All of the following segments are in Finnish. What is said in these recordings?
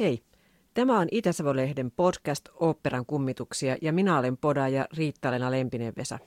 Hei, tämä on Itä-Savo-lehden podcast Oopperan kummituksia ja minä olen podaaja Riitta-Lena Lempinen-Vesa.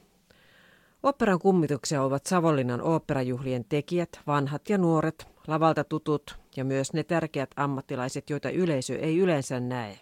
Oopperan kummituksia ovat Savonlinnan oopperajuhlien tekijät, vanhat ja nuoret, lavalta tutut ja myös ne tärkeät ammattilaiset, joita yleisö ei yleensä näe.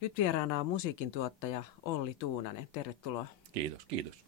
Nyt vieraana on musiikin tuottaja Olli Tuunanen. Tervetuloa. Kiitos, kiitos.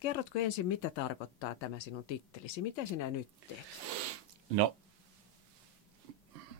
Kerrotko ensin, mitä tarkoittaa tämä sinun tittelisi? Mitä sinä nyt teet? No,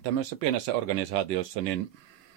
tämmöisessä pienessä organisaatiossa, niin,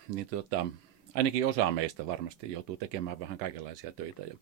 niin tota, ainakin osa meistä varmasti joutuu tekemään vähän kaikenlaisia töitä. Ja,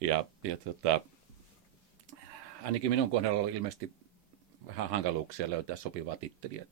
ja, ja tota, ainakin minun kohdalla on ilmeisesti vähän hankaluuksia löytää sopivaa titteliä.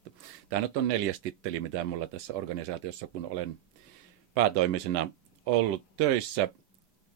Tämä nyt on neljäs titteli, mitä mulla tässä organisaatiossa, kun olen päätoimisena ollut töissä,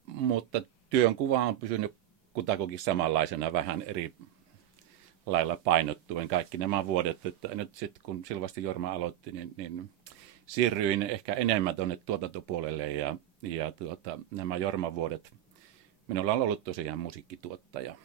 mutta työn kuva on pysynyt kutakuinkin samanlaisena vähän eri lailla painottuen kaikki nämä vuodet. Että nyt sitten kun Silvasti Jorma aloitti, niin, niin siirryin ehkä enemmän tuonne tuotantopuolelle ja, ja tuota, nämä Jorman vuodet, minulla on ollut tosiaan musiikkituottaja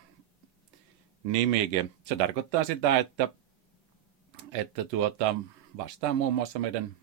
nimike. Se tarkoittaa sitä, että, että tuota, vastaan muun muassa meidän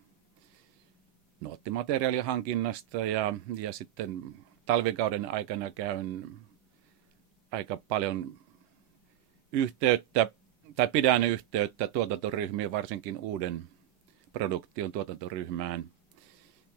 nuottimateriaalihankinnasta ja, ja sitten talvikauden aikana käyn aika paljon yhteyttä, tai pidän yhteyttä tuotantoryhmiin, varsinkin uuden produktion tuotantoryhmään.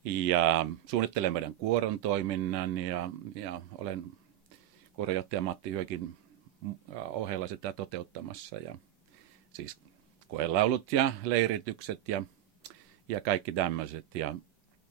Ja suunnittelen meidän kuoron toiminnan ja, ja olen kuoronjohtaja Matti Hyökin ohella sitä toteuttamassa. Ja siis koelaulut ja leiritykset ja, ja kaikki tämmöiset. Ja,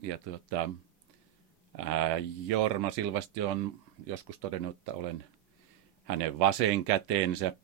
ja tuota, ää, Jorma Silvasti on joskus todennut, että olen hänen vasen käteensä,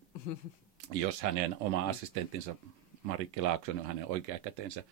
jos hänen oma assistenttinsa Marikki Laakson on hänen oikea käteensä.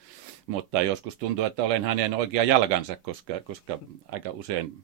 Mutta joskus tuntuu, että olen hänen oikea jalkansa, koska, koska aika usein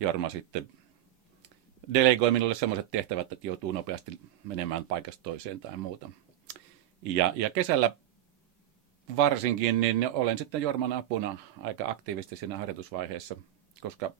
Jorma sitten delegoi minulle sellaiset tehtävät, että joutuu nopeasti menemään paikasta toiseen tai muuta. Ja, ja kesällä varsinkin, niin olen sitten Jorman apuna aika aktiivisesti siinä harjoitusvaiheessa, koska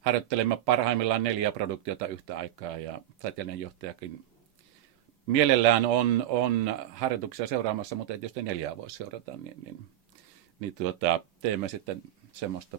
harjoittelemme parhaimmillaan neljä produktiota yhtä aikaa ja säteilinen johtajakin mielellään on, on harjoituksia seuraamassa, mutta ei tietysti neljää voi seurata, niin, niin, niin tuota, teemme sitten semmoista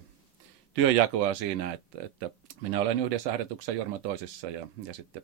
työjakoa siinä, että, että minä olen yhdessä harjoituksessa, Jorma toisessa ja, ja sitten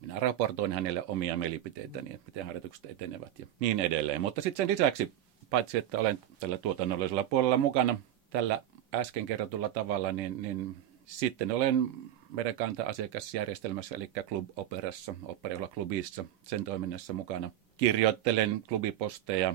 minä raportoin hänelle omia mielipiteitäni, että miten harjoitukset etenevät ja niin edelleen. Mutta sitten sen lisäksi, paitsi että olen tällä tuotannollisella puolella mukana tällä äsken kerrotulla tavalla, niin, niin sitten olen meidän kanta-asiakasjärjestelmässä, eli Club Operassa, Operajuhla-klubissa, sen toiminnassa mukana. Kirjoittelen klubiposteja,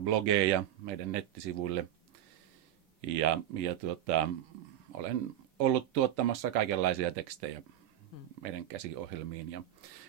blogeja meidän nettisivuille ja, ja tuota, olen ollut tuottamassa kaikenlaisia tekstejä meidän käsiohjelmiin ja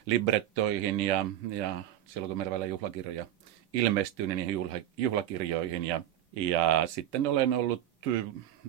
librettoihin ja, ja silloin kun meillä juhlakirjoja ilmestyy, niin juhla, juhlakirjoihin ja, ja sitten olen ollut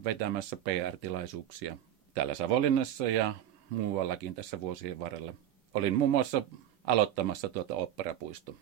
vetämässä PR-tilaisuuksia täällä Savonlinnassa ja muuallakin tässä vuosien varrella. Olin muun muassa aloittamassa tuota operapuisto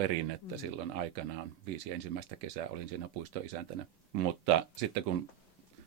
perinnettä mm. silloin aikanaan. Viisi ensimmäistä kesää olin siinä puistoisäntänä. Mutta sitten kun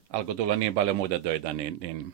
alkoi tulla niin paljon muita töitä, niin, niin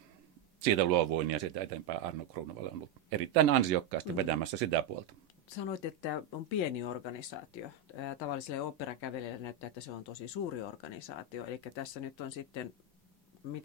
siitä luovuin ja sitä eteenpäin Arno Kruunuvalla on ollut erittäin ansiokkaasti mm. vetämässä sitä puolta. Sanoit, että on pieni organisaatio. Tavalliselle operakävelijälle näyttää, että se on tosi suuri organisaatio. Eli tässä nyt on sitten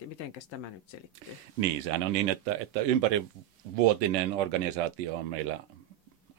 mitenkäs tämä nyt selittyy? Niin, sehän on niin, että, että ympärivuotinen organisaatio on meillä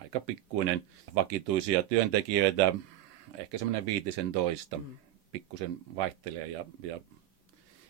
aika pikkuinen. Vakituisia työntekijöitä, ehkä semmoinen viitisen toista, mm. pikkusen vaihtelee ja, ja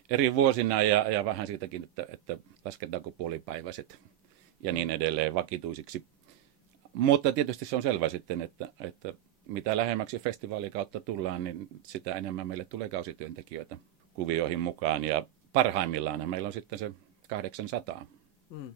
eri vuosina ja, ja vähän siitäkin, että, että lasketaanko puolipäiväiset ja niin edelleen vakituisiksi. Mutta tietysti se on selvä sitten, että, että mitä lähemmäksi festivaalikautta tullaan, niin sitä enemmän meille tulee kausityöntekijöitä kuvioihin mukaan. Ja parhaimmillaan meillä on sitten se 800 mm.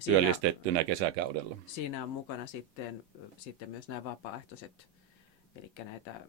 Siinä, työllistettynä kesäkaudella. Siinä on mukana sitten, sitten myös nämä vapaaehtoiset, eli näitä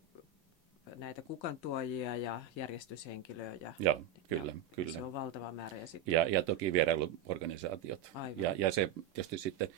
näitä kukantuojia ja järjestyshenkilöjä. Joo, kyllä, ja kyllä. Se on valtava määrä. Ja, sitten... ja, ja toki vierailuorganisaatiot. Ja, ja se tietysti sitten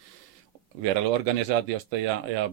vierailuorganisaatiosta ja, ja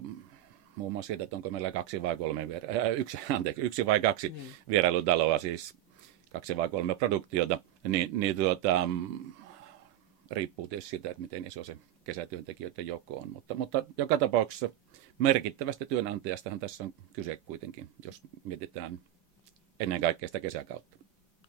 muun muassa siitä, että onko meillä kaksi vai kolme, viera- äh, yksi, anteeksi, yksi vai kaksi niin. vierailutaloa, siis kaksi vai kolme produktiota, niin, niin tuota, mm, riippuu tietysti siitä, että miten iso se kesätyöntekijöiden joko on. Mutta, mutta joka tapauksessa merkittävästä työnantajastahan tässä on kyse kuitenkin, jos mietitään ennen kaikkea sitä kesäkautta.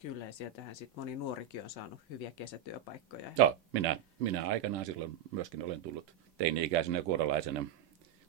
Kyllä, ja sieltähän sitten moni nuorikin on saanut hyviä kesätyöpaikkoja. Joo, minä, minä aikanaan silloin myöskin olen tullut teini-ikäisenä ja kuorolaisena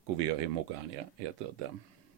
kuvioihin mukaan. Ja, ja tuota,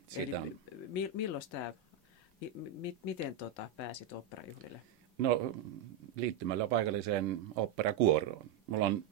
siitä Eli, on... mi, milloin tämä, mi, miten tota, pääsit operajuhlille? No liittymällä paikalliseen operakuoroon. Mulla on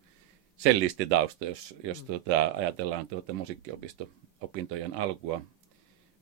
sellistitausta, jos, jos mm. tuota, ajatellaan tuota musiikkiopisto-opintojen alkua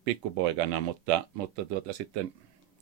pikkupoikana, mutta, mutta tuota, sitten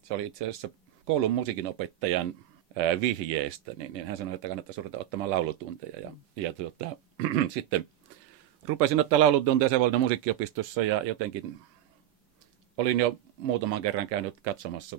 se oli itse asiassa koulun musiikinopettajan ää, vihjeestä, niin, niin hän sanoi, että kannattaisi ruveta ottamaan laulutunteja. Ja, ja tuota, sitten rupesin ottaa laulutunteja Savonlinnan musiikkiopistossa ja jotenkin olin jo muutaman kerran käynyt katsomassa,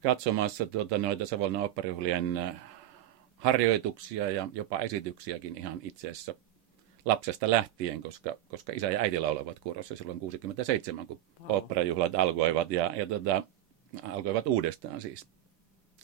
katsomassa tuota, noita Savonlinnan opparijuhlien harjoituksia ja jopa esityksiäkin ihan itse asiassa lapsesta lähtien, koska, koska isä ja äiti lauloivat kuorossa silloin 67, kun wow. oopperajuhlat alkoivat ja, ja tota, alkoivat uudestaan siis.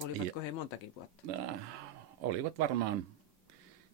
Olivatko ja, he montakin vuotta? Äh, olivat varmaan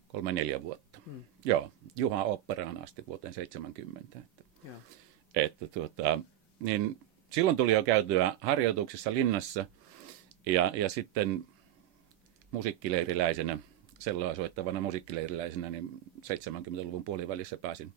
kolme neljä vuotta. Hmm. Joo, Juha Operaan asti vuoteen 70. Että, Joo. että tuota, niin silloin tuli jo käytyä harjoituksissa linnassa ja, ja sitten musiikkileiriläisenä, selloa soittavana musiikkileiriläisenä, niin 70-luvun puolivälissä pääsin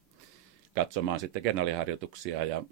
katsomaan sitten kenaliharjoituksia ja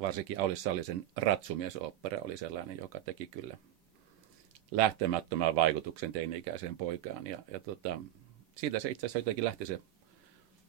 varsinkin Aulis Sallisen Ratsumiesopera oli sellainen, joka teki kyllä lähtemättömän vaikutuksen teini-ikäiseen poikaan. Ja, ja tota, siitä se itse asiassa jotenkin lähti se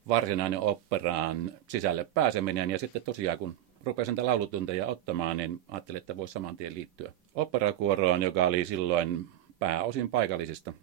varsinainen operaan sisälle pääseminen. Ja sitten tosiaan, kun rupesin tätä laulutunteja ottamaan, niin ajattelin, että voisi saman tien liittyä operakuoroon, joka oli silloin pääosin paikallisista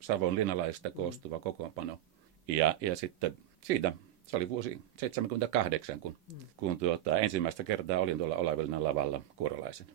Savon linnalaisista koostuva kokoonpano. Ja, ja sitten siitä, se oli vuosi 78, kun, mm. kun tuota, ensimmäistä kertaa olin tuolla Olavilnan lavalla kuorolaisena.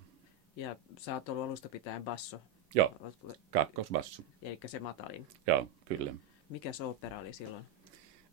Ja sä oot ollut alusta pitäen basso. Joo, kakkosbasso. Eli se matalin. Joo, kyllä. Mikä se opera oli silloin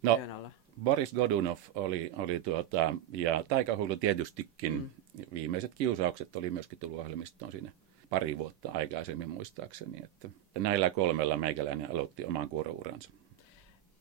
no, alla? Boris Godunov oli, oli tuota, ja Taikahullu tietystikin. Mm. Viimeiset kiusaukset oli myöskin tullut ohjelmistoon siinä pari vuotta aikaisemmin muistaakseni. Että näillä kolmella meikäläinen aloitti oman kuorouransa.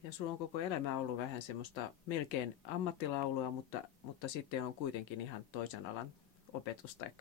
Ja sulla on koko elämä ollut vähän semmoista melkein ammattilaulua, mutta, mutta sitten on kuitenkin ihan toisen alan opetus tai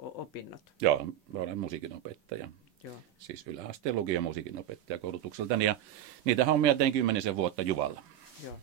opinnot. Joo, olen musiikinopettaja. Joo. Siis yläasteen lukio musiikinopettaja koulutukselta. Ja niitä hommia tein kymmenisen vuotta Juvalla. Joo.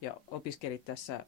Ja opiskelit tässä,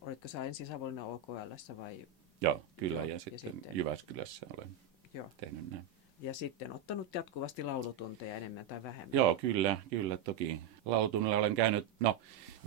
olitko sä ensin Savonlinnan OKL vai Joo, kyllä, ja, ja sitten, sitten Jyväskylässä olen Joo. tehnyt näin. Ja sitten ottanut jatkuvasti laulutunteja enemmän tai vähemmän. Joo, kyllä, kyllä toki. Laulutunnilla olen käynyt, no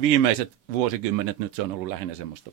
viimeiset vuosikymmenet nyt se on ollut lähinnä semmoista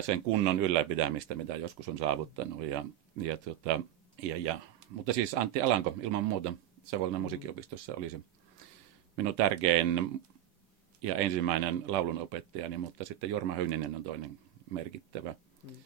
sen kunnon ylläpitämistä, mitä joskus on saavuttanut. Ja, ja, tota, ja, ja, mutta siis Antti Alanko ilman muuta Savonlinnan musiikkiopistossa oli se minun tärkein ja ensimmäinen laulunopettajani, mutta sitten Jorma Höyninen on toinen merkittävä hmm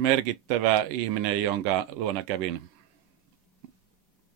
merkittävä ihminen, jonka luona kävin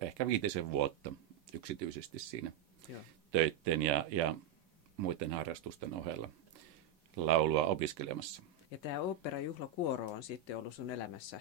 ehkä viitisen vuotta yksityisesti siinä Joo. töitten ja, ja muiden harrastusten ohella laulua opiskelemassa. Ja tämä oopperajuhlakuoro on sitten ollut sun elämässä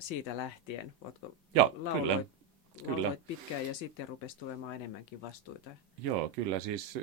siitä lähtien. Ootko Joo, lauloit, kyllä. Kyllä. pitkään ja sitten rupesi tulemaan enemmänkin vastuita. Joo, kyllä siis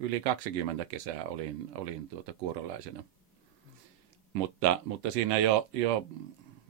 yli 20 kesää olin, olin tuota kuorolaisena mutta, mutta siinä jo, jo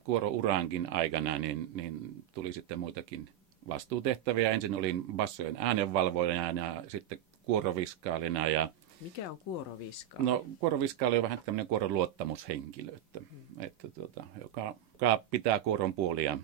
kuorourankin aikana niin, niin tuli sitten muitakin vastuutehtäviä. Ensin olin bassojen äänenvalvojana ja sitten kuoroviskaalina. Ja, Mikä on kuoroviskaali? No kuoroviskaali on vähän tämmöinen kuoron luottamushenkilö, että, hmm. että tuota, joka, joka pitää kuoron puolia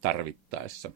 tarvittaessa,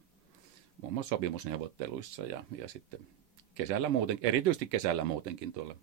muun muassa sopimusneuvotteluissa ja, ja sitten kesällä muuten, erityisesti kesällä muutenkin tuolla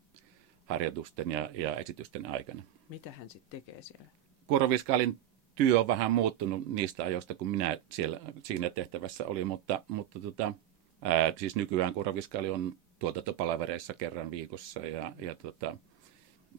harjoitusten ja, ja esitysten aikana. Mitä hän sitten tekee siellä? Kuoroviskaalin työ on vähän muuttunut niistä ajoista, kun minä siellä, siinä tehtävässä olin, mutta, mutta tota, ää, siis nykyään kuoroviskaali on tuotantopalavereissa kerran viikossa ja, ja tota,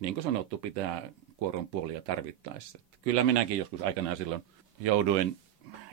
niin kuin sanottu, pitää kuoron puolia tarvittaessa. Kyllä minäkin joskus aikanaan silloin jouduin,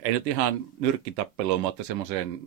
ei nyt ihan nyrkkitappeluun, mutta semmoiseen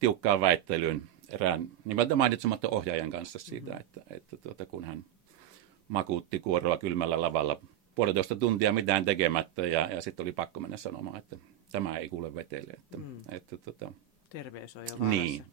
tiukkaan väittelyyn erään nimeltä mainitsematta ohjaajan kanssa siitä, mm-hmm. että, että tuota, kun hän makuuttikuorolla kylmällä lavalla puolitoista tuntia mitään tekemättä ja, ja sitten oli pakko mennä sanomaan, että tämä ei kuule vetelle. Että, mm. että, tota, Terveys on jo vaarassa. Niin.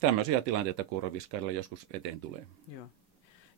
Tämmöisiä tilanteita kuoroviskailla joskus eteen tulee. Joo.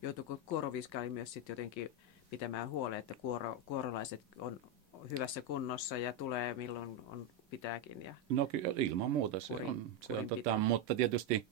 Joutuuko kuoroviskaili myös sitten jotenkin pitämään huolen, että kuoro, kuorolaiset on hyvässä kunnossa ja tulee milloin on pitääkin? Ja no kyllä ilman muuta se kurin, on. Se on tota, mutta tietysti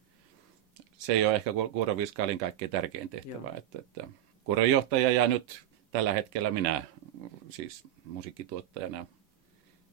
se ei ole ehkä kuoroviskailin kaikkein tärkein tehtävä. Joo. Että, että kuorojohtaja ja nyt tällä hetkellä minä siis musiikkituottajana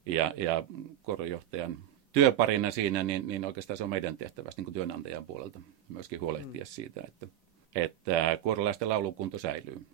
ja, ja kuorojohtajan työparina siinä, niin, niin oikeastaan se on meidän tehtävästä niin kuin työnantajan puolelta myöskin huolehtia mm. siitä, että, että kuorolaisten laulukunto säilyy.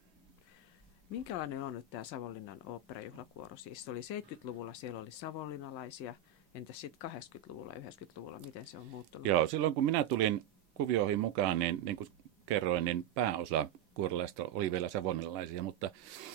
Minkälainen on nyt tämä Savonlinnan oopperajuhlakuoro? Siis se oli 70-luvulla, siellä oli savonlinnalaisia. Entäs sitten 80-luvulla, 90-luvulla, miten se on muuttunut? Joo, silloin kun minä tulin kuvioihin mukaan, niin, niin kuin kerroin, niin pääosa kuorolaista oli vielä savonlinnalaisia, mutta,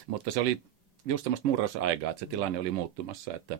mutta se oli just semmoista murrosaikaa, että se tilanne oli muuttumassa, että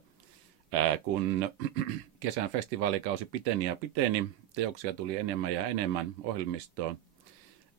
ää, kun kesän festivaalikausi piteni ja piteni, teoksia tuli enemmän ja enemmän ohjelmistoon,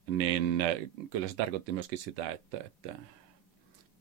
niin kyllä se tarkoitti myöskin sitä, että, että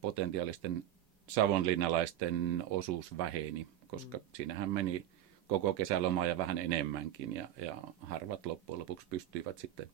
potentiaalisten savonlinnalaisten osuus väheni, koska mm. siinähän meni koko kesäloma ja vähän enemmänkin, ja, ja harvat loppujen lopuksi pystyivät sitten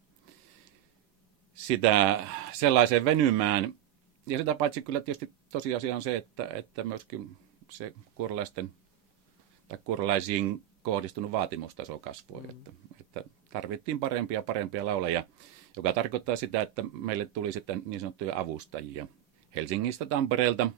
sitä sellaiseen venymään. Ja sitä paitsi kyllä tietysti tosiasia on se, että, että myöskin se kuorolaisten tai kuorolaisiin kohdistunut vaatimustaso kasvoi, mm. että, että tarvittiin parempia parempia laulajia, joka tarkoittaa sitä, että meille tuli sitten niin sanottuja avustajia – Helsingistä Tampereelta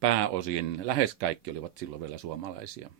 pääosin, lähes kaikki olivat silloin vielä suomalaisia.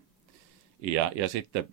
Ja, ja sitten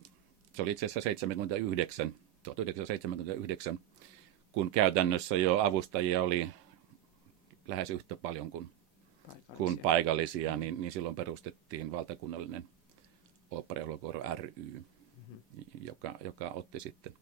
se oli itse asiassa 79, 1979, kun käytännössä jo avustajia oli lähes yhtä paljon kuin paikallisia, kuin paikallisia niin, niin silloin perustettiin valtakunnallinen oopperajuhlakuoro ry, mm-hmm. joka, joka otti sitten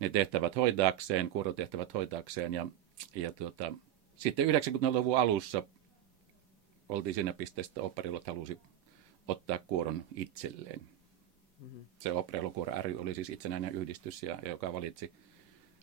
ne tehtävät hoitaakseen, kuorotehtävät hoitaakseen ja, ja tuota, sitten 90-luvun alussa oltiin siinä pisteessä, että operilot halusi ottaa kuoron itselleen. Mm-hmm. Se Operalukuoro ry oli siis itsenäinen yhdistys, ja, joka valitsi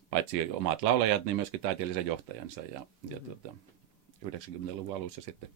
paitsi omat laulajat, niin myöskin taiteellisen johtajansa. Ja, mm-hmm. ja tuota, 90-luvun alussa sitten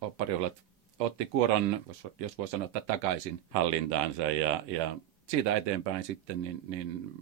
operiolat otti kuoron, jos, jos voi sanoa, että takaisin hallintaansa. Ja, ja siitä eteenpäin sitten niin, niin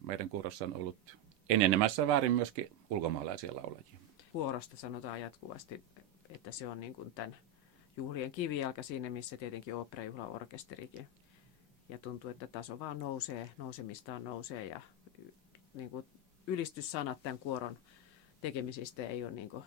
meidän kuorossa on ollut enenemässä väärin myöskin ulkomaalaisia laulajia vuorosta sanotaan jatkuvasti, että se on niin kuin tämän juhlien kivijalka siinä, missä tietenkin orkesterikin. Ja tuntuu, että taso vaan nousee, nousemistaan nousee ja niin kuin ylistyssanat tämän kuoron tekemisistä ei ole niin kuin,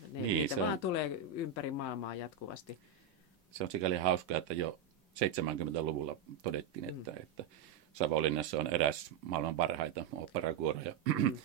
ne, niin, niitä vaan on, tulee ympäri maailmaa jatkuvasti. Se on sikäli hauskaa, että jo 70-luvulla todettiin, että, mm. että Savonlinnassa on eräs maailman parhaita operakuoroja. Mm.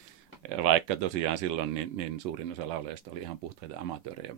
Vaikka tosiaan silloin niin, niin suurin osa laulajista oli ihan puhtaita amatöörejä.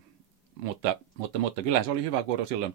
Mutta, mutta, mutta kyllähän se oli hyvä kuoro silloin,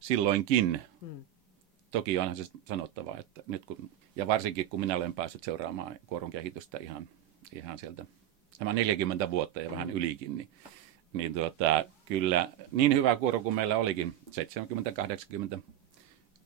silloinkin. Hmm. Toki onhan se sanottava, että nyt kun, ja varsinkin kun minä olen päässyt seuraamaan kuoron kehitystä ihan, ihan sieltä tämä 40 vuotta ja vähän hmm. ylikin, niin, niin tuota, kyllä niin hyvä kuoro kuin meillä olikin 70, 80,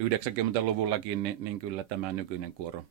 90-luvullakin, niin, niin kyllä tämä nykyinen kuoro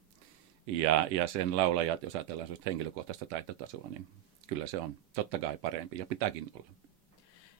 ja, ja sen laulajat, jos ajatellaan henkilökohtaista taitotasoa, niin kyllä se on totta kai parempi ja pitääkin olla.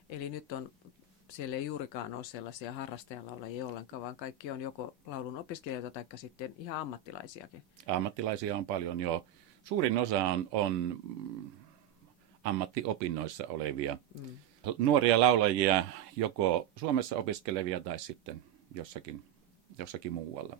Eli nyt on, siellä ei juurikaan ole sellaisia harrastajalaulajia ollenkaan, vaan kaikki on joko laulun opiskelijoita tai sitten ihan ammattilaisiakin. Ammattilaisia on paljon jo. Suurin osa on, on ammattiopinnoissa olevia mm. nuoria laulajia, joko Suomessa opiskelevia tai sitten jossakin, jossakin muualla.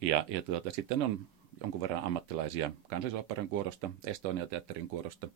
Ja, ja tuota, sitten on jonkun verran ammattilaisia kansallisoperan kuorosta, Estonia-teatterin kuorosta,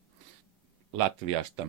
Latviasta,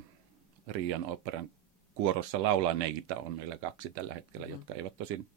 Riian operan kuorossa laulaneita on meillä kaksi tällä hetkellä, mm. jotka eivät tosin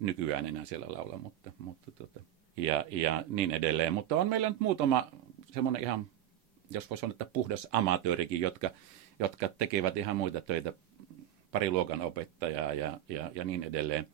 nykyään enää siellä laula, mutta, mutta tota, ja, ja niin edelleen. Mutta on meillä nyt muutama semmoinen ihan, jos voisi sanoa, että puhdas amatöörikin, jotka, jotka tekevät ihan muita töitä, pari luokan opettajaa ja, ja, ja niin edelleen,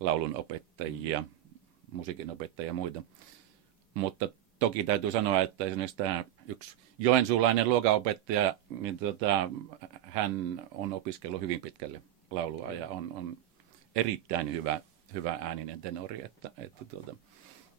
laulun opettajia, musiikin opettajia ja muita. Mutta toki täytyy sanoa, että esimerkiksi tämä yksi joensuulainen luokanopettaja, niin tota, hän on opiskellut hyvin pitkälle laulua ja on, on erittäin hyvä, hyvä ääninen tenori, että, että tuota,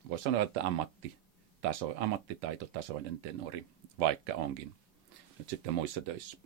voisi sanoa, että ammattitaso, ammattitaitotasoinen tenori, vaikka onkin nyt sitten muissa töissä.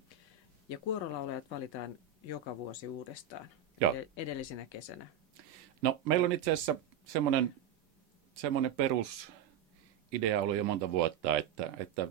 Ja kuorolaulajat valitaan joka vuosi uudestaan Joo. edellisenä kesänä. No, meillä on itse asiassa semmoinen, semmoinen perusidea ollut jo monta vuotta, että, että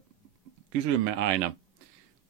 kysymme aina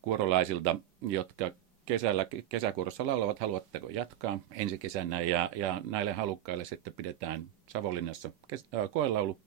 kuorolaisilta, jotka kesällä, kesäkuorossa laulavat, haluatteko jatkaa ensi kesänä, ja, ja näille halukkaille sitten pidetään Savonlinnassa kes, äh, koelaulu,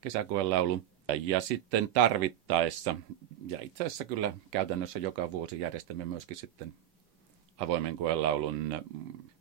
kesäkoelaulu, ja sitten tarvittaessa, ja itse asiassa kyllä käytännössä joka vuosi järjestämme myöskin sitten avoimen koelaulun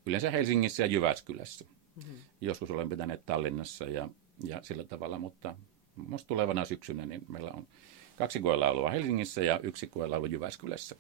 yleensä Helsingissä ja Jyväskylässä. Mm-hmm. Joskus olen pitänyt Tallinnassa ja, ja sillä tavalla, mutta musta tulevana syksynä niin meillä on kaksi koelaulua Helsingissä ja yksi koelaulu Jyväskylässä.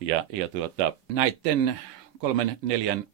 Ja, ja tuota, näiden kolmen neljän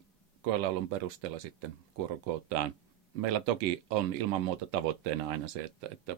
koelaulun perusteella sitten kuorokootaan. Meillä toki on ilman muuta tavoitteena aina se, että, että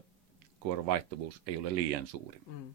kuorovaihtuvuus ei ole liian suuri. Mm.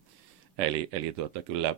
Eli, eli tuota, kyllä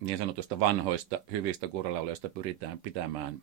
niin sanotusta vanhoista, hyvistä kuorolauluista pyritään pitämään,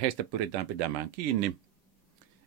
heistä pyritään pitämään kiinni,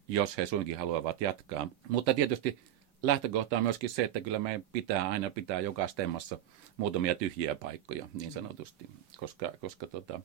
jos he suinkin haluavat jatkaa. Mutta tietysti lähtökohta on myöskin se, että kyllä meidän pitää aina pitää joka stemmassa muutamia tyhjiä paikkoja, niin sanotusti, koska, koska tota,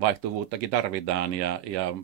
vaihtuvuuttakin tarvitaan ja, ja,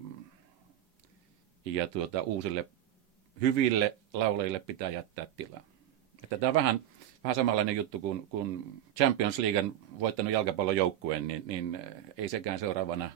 ja tuota, uusille hyville laulajille pitää jättää tilaa. Että tämä on vähän, vähän samanlainen juttu kuin, kuin Champions Leaguean voittanut jalkapallojoukkue, niin, niin ei sekään seuraavana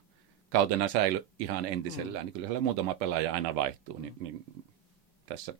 kautena säily ihan entisellään. Mm. Niin kyllä siellä muutama pelaaja aina vaihtuu, niin, niin tässä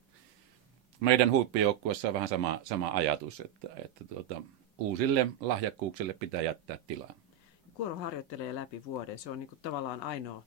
meidän huippujoukkuessa on vähän sama, sama ajatus, että, että tuota, uusille lahjakkuuksille pitää jättää tilaa. Kuoro harjoittelee läpi vuoden. Se on niin kuin tavallaan ainoa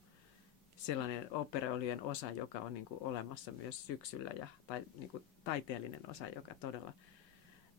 sellainen operoolien osa, joka on niin kuin olemassa myös syksyllä, ja, tai niin kuin taiteellinen osa, joka todella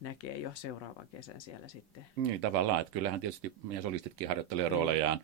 näkee jo seuraavan kesän siellä sitten. Niin, tavallaan, että kyllähän tietysti meidän solistitkin harjoittelee roolejaan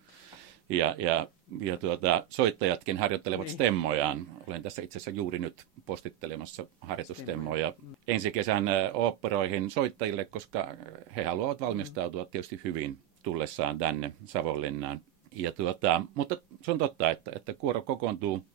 ja, ja, ja tuota, soittajatkin harjoittelevat niin. stemmojaan. Olen tässä itse asiassa juuri nyt postittelemassa harjoitustemmoja ensi kesän oopperoihin soittajille, koska he haluavat valmistautua tietysti hyvin tullessaan tänne Savonlinnaan. Ja tuota, mutta se on totta, että, että kuoro kokoontuu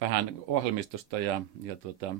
vähän ohjelmistosta ja, ja tuota,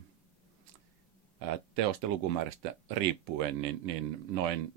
teosta lukumäärästä riippuen niin, niin noin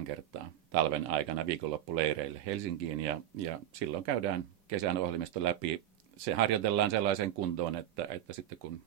6-7 kertaa talven aikana viikonloppuleireille Helsinkiin ja, ja silloin käydään kesän ohjelmisto läpi. Se harjoitellaan sellaisen kuntoon, että, että sitten kun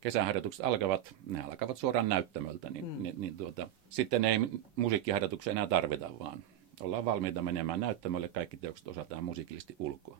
kesäharjoitukset alkavat, ne alkavat suoraan näyttämöltä, niin, mm. niin, niin tuota, sitten ei musiikkiharjoituksia enää tarvita, vaan ollaan valmiita menemään näyttämölle. Kaikki teokset osataan musiikillisesti ulkoa.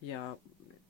Ja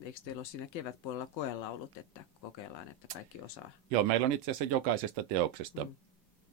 eikö teillä ole siinä kevätpuolella koelaulut, että kokeillaan, että kaikki osaa? Joo, meillä on itse asiassa jokaisesta teoksesta mm.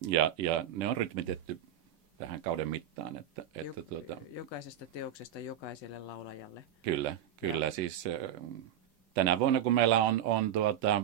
ja, ja ne on rytmitetty tähän kauden mittaan. Että, että Jok- tuota, jokaisesta teoksesta jokaiselle laulajalle. Kyllä, kyllä. Ja. Siis tänä vuonna, kun meillä on, on tuota,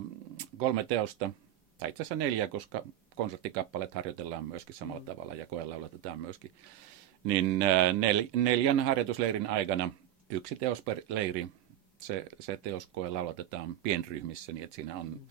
kolme teosta, tai itse asiassa neljä, koska konserttikappaleet harjoitellaan myöskin samalla mm. tavalla ja koelauletetaan myöskin, niin nel, neljän harjoitusleirin aikana yksi teos per leiri se, se teoskoe lauletetaan pienryhmissä, niin että siinä on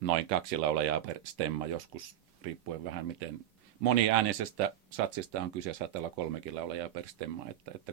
noin kaksi laulajaa per stemma, joskus riippuen vähän miten moniäänisestä satsista on kyse, saattaa olla kolmekin laulajaa per stemma, että, että,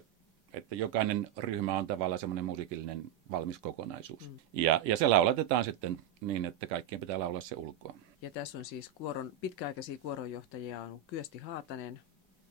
että jokainen ryhmä on tavallaan semmoinen musiikillinen valmis kokonaisuus. Mm. Ja, ja se lauletetaan sitten niin, että kaikkien pitää laulaa se ulkoa. Ja tässä on siis kuoron, pitkäaikaisia kuoronjohtajia on Kyösti Haatanen,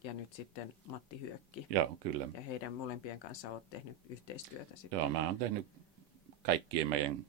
ja nyt sitten Matti Hyökki. Joo, kyllä. Ja heidän molempien kanssa olet tehnyt yhteistyötä sitten. Joo, mä oon tehnyt kaikkien meidän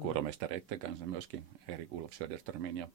kuoromestareiden kanssa, myöskin Erik Ulf Söderströmin ja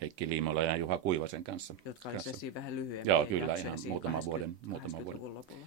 Heikki Liimola ja Juha Kuivasen kanssa. Jotka oli siinä vähän lyhyemmin. Joo, kyllä, ihan muutama vuoden. Muutama vuoden. lopulla.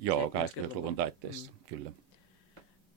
Joo, 80-luvun taitteessa, mm. kyllä.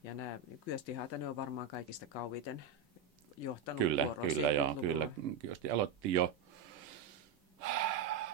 Ja nämä Kyösti Haatanen on varmaan kaikista kauviten johtanut Kyllä, kyllä, joo, kyllä. Kyösti aloitti jo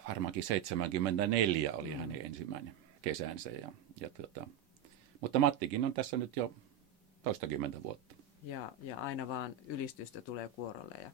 varmaankin 74 oli hänen ensimmäinen kesänsä. Ja, ja tota, mutta Mattikin on tässä nyt jo toistakymmentä vuotta. Ja, ja aina vaan ylistystä tulee kuorolle. Ja...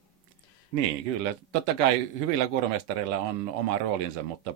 Niin, kyllä. Totta kai hyvillä kuoromestareilla on oma roolinsa, mutta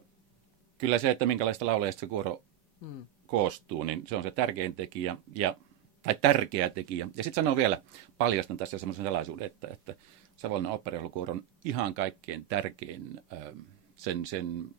kyllä se, että minkälaista laulajista se kuoro hmm. koostuu, niin se on se tärkein tekijä. Ja, tai tärkeä tekijä. Ja sitten sanon vielä, paljastan tässä semmoisen salaisuuden, että, että Savonlinnan on ihan kaikkein tärkein ähm, sen, sen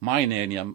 maineen ja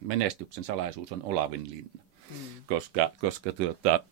menestyksen salaisuus on Olavinlinna. Mm. Koska, koska tuota,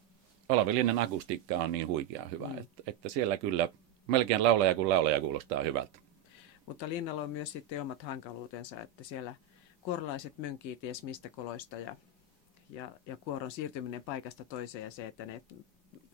Olavinlinnan akustiikka on niin huikea hyvä, mm. että, että siellä kyllä melkein laulaja kuin laulaja kuulostaa hyvältä. Mutta linnalla on myös sitten omat hankaluutensa, että siellä kuorolaiset mönkii ties mistä koloista ja, ja, ja kuoron siirtyminen paikasta toiseen ja se, että ne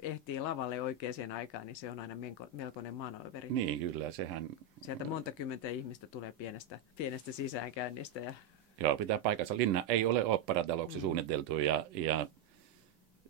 ehtii lavalle oikeaan aikaan, niin se on aina melkoinen manoveri. Niin, kyllä, sehän... Sieltä monta kymmentä ihmistä tulee pienestä, pienestä sisäänkäynnistä. Ja... Joo, pitää paikassa. Linna ei ole operataloksi mm. suunniteltu ja, ja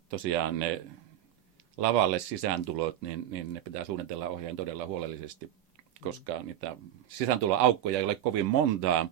tosiaan ne lavalle sisääntulot, niin, niin ne pitää suunnitella ohjeen todella huolellisesti, koska niitä sisääntuloaukkoja ei ole kovin montaa,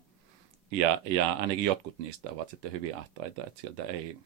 ja, ja ainakin jotkut niistä ovat sitten hyvin ahtaita, että sieltä ei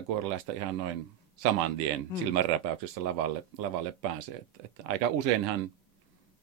80-90 kuorolaista ihan noin saman tien hmm. silmänräpäyksessä lavalle, lavalle pääsee. Että, että aika useinhan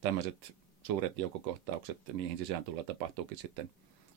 tämmöiset suuret joukkokohtaukset, niihin sisään tulla tapahtuukin sitten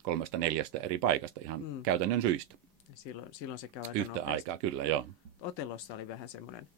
kolmesta neljästä eri paikasta ihan hmm. käytännön syistä. Silloin, silloin se käy aika Yhtä nopeasti. aikaa, kyllä joo. Otelossa oli vähän semmoinen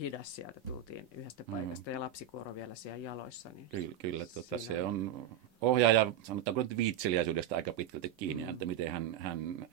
hidas sieltä tultiin yhdestä mm. paikasta mm. ja lapsikuoro vielä siellä jaloissa. Niin kyllä, kyllä tota, se on ohjaaja, sanotaanko nyt viitseliäisyydestä aika pitkälti kiinni, mm. että miten hän, hän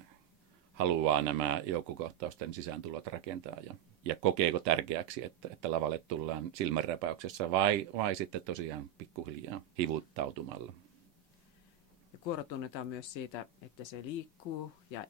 haluaa nämä joukkokohtausten sisääntulot rakentaa ja, ja kokeeko tärkeäksi, että, että lavalle tullaan silmänräpäyksessä vai, vai sitten tosiaan pikkuhiljaa hivuttautumalla. Ja kuoro tunnetaan myös siitä, että se liikkuu ja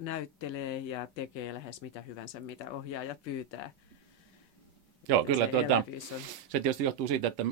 näyttelee ja tekee lähes mitä hyvänsä, mitä ohjaaja pyytää. Joo, kyllä. Se, tuota, se tietysti johtuu siitä, että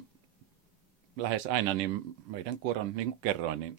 lähes aina niin meidän kuoron, niin kuin kerroin, niin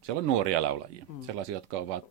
siellä on nuoria laulajia. Mm. Sellaisia, jotka ovat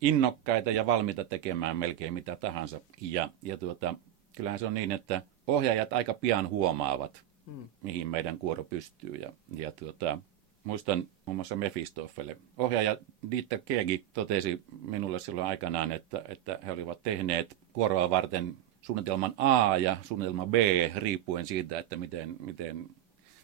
innokkaita ja valmiita tekemään melkein mitä tahansa. Ja, ja tuota, kyllähän se on niin, että ohjaajat aika pian huomaavat, mm. mihin meidän kuoro pystyy. Ja, ja tuota, muistan muun muassa Mefistofele. Ohjaaja Dieter Kegi totesi minulle silloin aikanaan, että, että he olivat tehneet kuoroa varten suunnitelman A ja suunnitelma B riippuen siitä, että miten, miten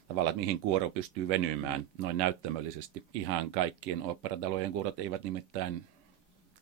tavallaan, että mihin kuoro pystyy venymään noin näyttämöllisesti. Ihan kaikkien operatalojen kuorot eivät nimittäin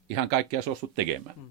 ihan kaikkea suostu tekemään. Mm.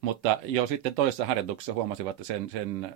Mutta jo sitten toisessa harjoituksessa huomasivat, että sen, sen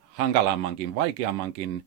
hankalammankin, vaikeammankin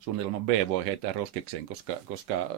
suunnitelman B voi heittää roskikseen, koska, koska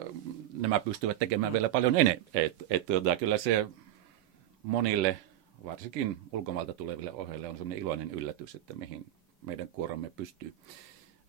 nämä pystyvät tekemään vielä paljon enemmän. Et, et, tota, kyllä se monille, varsinkin ulkomailta tuleville ohjeille, on sellainen iloinen yllätys, että mihin meidän kuoromme pystyy.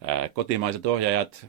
Ää, kotimaiset ohjaajat,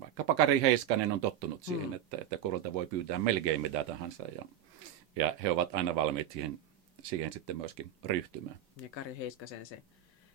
vaikkapa Kari Heiskanen on tottunut siihen, mm. että, että kuorolta voi pyytää melkein mitä tahansa. Ja, ja he ovat aina valmiit siihen, siihen sitten myöskin ryhtymään. Ja Kari Heiskasen se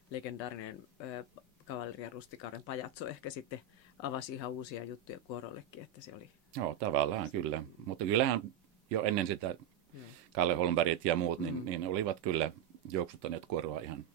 legendaarinen äh, kavalleria rustikaaren pajatso ehkä sitten avasi ihan uusia juttuja kuorollekin, että se oli... Joo, tavallaan kyllä. Mutta kyllähän jo ennen sitä mm. Kalle Holmbergit ja muut, niin, mm. niin olivat kyllä juoksuttaneet kuoroa ihan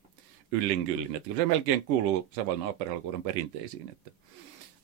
yllin kyllin. Että kyllä se melkein kuuluu Savonlinnan operahalkuuden perinteisiin, että,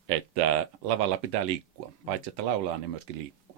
että lavalla pitää liikkua. Paitsi että laulaa, niin myöskin liikkuu.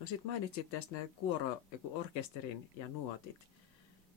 No sitten mainitsit tästä kuoro, orkesterin ja nuotit.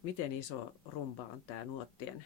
Miten iso rumpa on tämä nuottien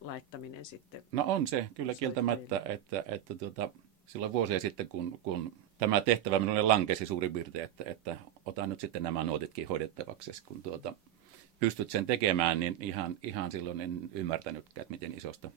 laittaminen sitten? No on se kyllä kieltämättä, että, että tuota, silloin vuosia sitten, kun, kun tämä tehtävä minulle lankesi suurin piirtein, että, että otan nyt sitten nämä nuotitkin hoidettavaksi, kun tuota, pystyt sen tekemään, niin ihan, ihan silloin en ymmärtänytkään, että miten isosta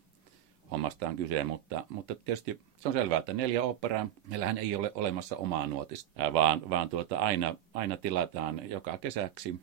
hommasta on kyse, mutta, mutta tietysti se on selvää, että neljä operaa, meillähän ei ole olemassa omaa nuotista, vaan, vaan tuota, aina, aina tilataan joka kesäksi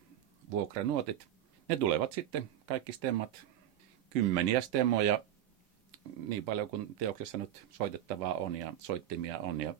vuokranuotit. Ne tulevat sitten, kaikki stemmat, kymmeniä stemmoja, niin paljon kuin teoksessa nyt soitettavaa on ja soittimia on. Ja,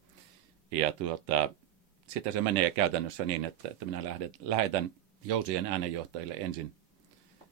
ja tuota, sitten se menee käytännössä niin, että, että minä lähdet, lähetän jousien äänenjohtajille ensin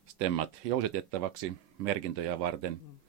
stemmat jousitettavaksi merkintöjä varten –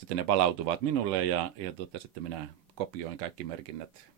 sitten ne palautuvat minulle ja, ja tota, sitten minä kopioin kaikki merkinnät.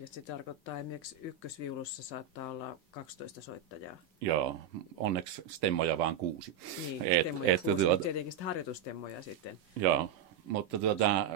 Ja se tarkoittaa esimerkiksi ykkösviulussa saattaa olla 12 soittajaa. Joo, onneksi stemmoja vaan kuusi. Niin, et, stemmoja et, kuusi, tuota, tietenkin sitten harjoitustemmoja sitten. Joo, mutta tuota,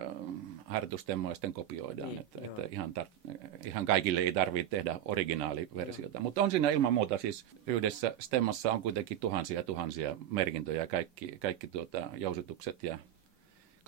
harjoitustemmoja sitten kopioidaan, niin, että, että ihan, tar- ihan kaikille ei tarvitse tehdä originaaliversiota. Joo. Mutta on siinä ilman muuta siis yhdessä stemmassa on kuitenkin tuhansia tuhansia merkintöjä, kaikki, kaikki tuota, jousitukset ja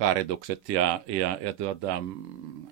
kaaritukset ja, ja, ja tuota,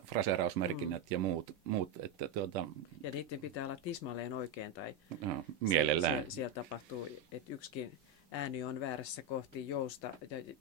fraserausmerkinnät mm. ja muut. muut että, tuota, ja niiden pitää olla tismalleen oikein tai no, mielellään. Siellä, siellä tapahtuu, että yksikin ääni on väärässä kohti jousta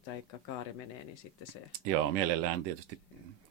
tai kaari menee, niin sitten se... Joo, mielellään tietysti.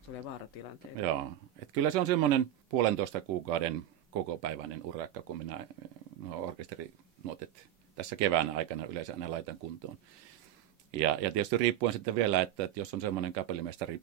Tulee vaaratilanteita. Joo, että kyllä se on semmoinen puolentoista kuukauden kokopäiväinen urakka, kun minä no, orkesterinuotet tässä kevään aikana yleensä aina laitan kuntoon. Ja, ja tietysti riippuen sitten vielä, että, että jos on semmoinen kapellimestari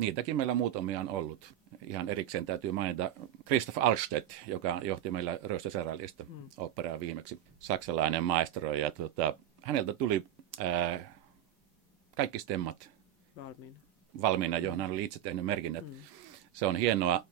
niitäkin meillä muutamia on ollut. Ihan erikseen täytyy mainita Christoph Alstedt, joka johti meillä Röstösärälistä mm. operaa viimeksi, saksalainen maestro. Ja tuota, häneltä tuli ää, kaikki stemmat valmiina, valmiina johon hän oli itse tehnyt merkinnät. Mm. Se on hienoa,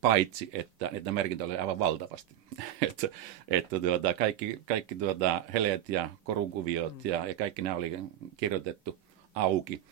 paitsi että että merkintä oli aivan valtavasti. että, että tuota, kaikki, kaikki tuota, heleet ja korukuviot mm. ja, ja kaikki nämä oli kirjoitettu auki.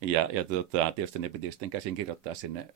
Ja, ja tuota, tietysti ne piti sitten käsin kirjoittaa sinne.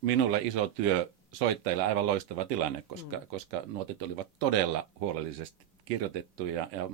Minulle iso työ soittajilla aivan loistava tilanne, koska, mm. koska nuotit olivat todella huolellisesti kirjoitettu ja, ja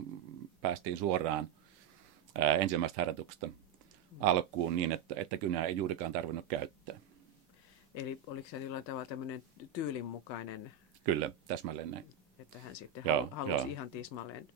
päästiin suoraan ää, ensimmäisestä harjoituksesta mm. alkuun niin, että, että kynää ei juurikaan tarvinnut käyttää. Eli oliko se jollain tavalla tämmöinen tyylin mukainen? Kyllä, täsmälleen näin. Että hän sitten joo, halusi joo. ihan tismalleen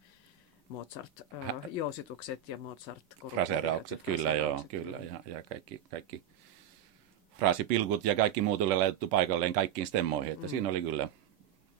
Mozart-joositukset ja mozart Fraseraukset, kyllä joo, kyllä. Ja, ja kaikki, kaikki fraasipilkut ja kaikki muut oli laitettu paikalleen kaikkiin stemmoihin. Että mm. siinä oli kyllä,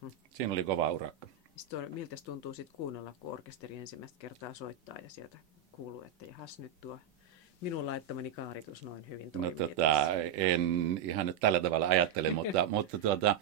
mm. siinä oli kova urakka. Sitten, miltä tuntuu sitten kuunnella, kun orkesteri ensimmäistä kertaa soittaa ja sieltä kuuluu, että jahas nyt tuo minun laittamani kaaritus noin hyvin no toimii. No, tota, en ihan nyt tällä tavalla ajattele, mutta, mutta tuota,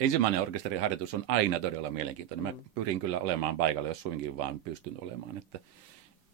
ensimmäinen orkesteriharjoitus on aina todella mielenkiintoinen. Mä mm. pyrin kyllä olemaan paikalla, jos suinkin vaan pystyn olemaan. Että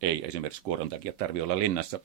ei esimerkiksi kuoron takia tarvitse olla linnassa.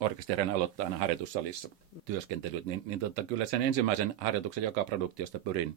Orkesterin aloittaa aina harjoitussalissa työskentelyt, niin, niin tota, kyllä sen ensimmäisen harjoituksen joka produktiosta pyrin,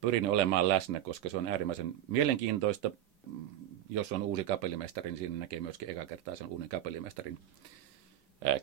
pyrin olemaan läsnä, koska se on äärimmäisen mielenkiintoista. Jos on uusi kapellimestari, niin siinä näkee myöskin eka kertaa sen uuden kapellimestarin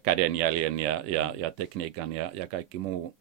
kädenjäljen ja, ja, ja tekniikan ja, ja kaikki muu.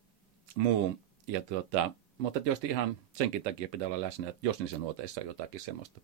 muu. Ja tuota, mutta tietysti ihan senkin takia pitää olla läsnä, että jos niissä nuoteissa on jotakin semmoista,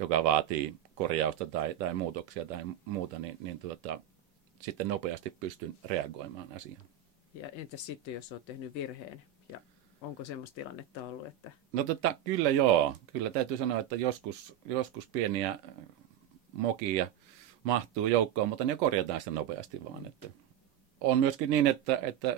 joka vaatii korjausta tai, tai muutoksia tai muuta, niin, niin tuota, sitten nopeasti pystyn reagoimaan asiaan. Ja entäs sitten, jos olet tehnyt virheen onko semmoista tilannetta ollut? Että... No tota, kyllä joo. Kyllä täytyy sanoa, että joskus, joskus pieniä mokia mahtuu joukkoon, mutta ne korjataan sitä nopeasti vaan. Että on myöskin niin, että, että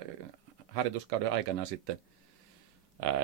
harjoituskauden aikana sitten –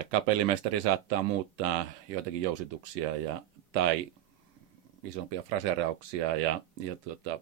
kapellimestari saattaa muuttaa joitakin jousituksia ja, tai isompia fraserauksia ja, ja tuota,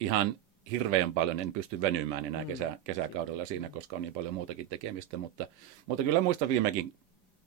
ihan hirveän paljon en pysty venymään enää mm. kesä, kesäkaudella siinä, koska on niin paljon muutakin tekemistä, mutta, mutta kyllä muista viimekin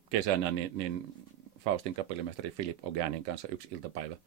kesänä niin, niin Faustin kapellimestari Philip Oganin kanssa yksi iltapäivä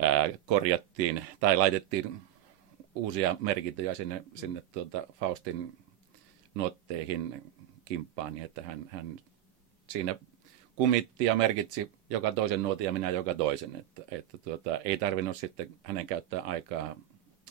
ää, korjattiin tai laitettiin uusia merkintöjä sinne, sinne tuota Faustin nuotteihin kimppaan, niin että hän, hän siinä kumitti ja merkitsi joka toisen nuotin ja minä joka toisen. Että, että tuota, ei tarvinnut sitten hänen käyttää aikaa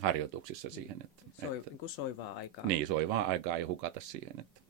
harjoituksissa siihen. Että, Soi, että, niin kuin soivaa aikaa. Niin, soivaa aikaa ei hukata siihen. Että,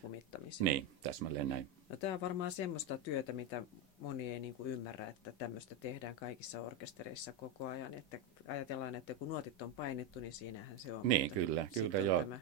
kumittamiseen. Niin, täsmälleen näin. No, tämä on varmaan semmoista työtä, mitä moni ei niin kuin ymmärrä, että tämmöistä tehdään kaikissa orkestereissa koko ajan. Että ajatellaan, että kun nuotit on painettu, niin siinähän se on. Niin, kyllä, kyllä joo. Tämä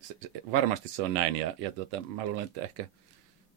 se, se, varmasti se on näin ja, ja tota, mä luulen, että ehkä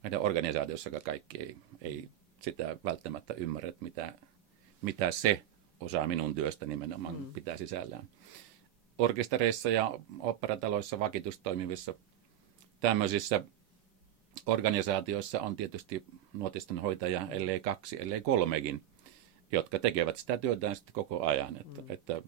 meidän organisaatiossakaan kaikki ei, ei sitä välttämättä ymmärrä, mitä, mitä se osaa minun työstä nimenomaan mm. pitää sisällään. Orkestereissa ja operataloissa vakitustoimivissa tämmöisissä organisaatioissa on tietysti nuotisten hoitaja, ellei kaksi, ellei kolmekin, jotka tekevät sitä työtään sitten koko ajan. Että, mm. että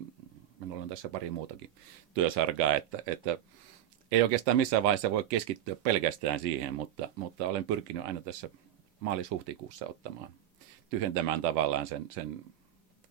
minulla on tässä pari muutakin työsarkaa, että, että ei oikeastaan missään vaiheessa voi keskittyä pelkästään siihen, mutta, mutta olen pyrkinyt aina tässä maalis-huhtikuussa ottamaan, tyhjentämään tavallaan sen, sen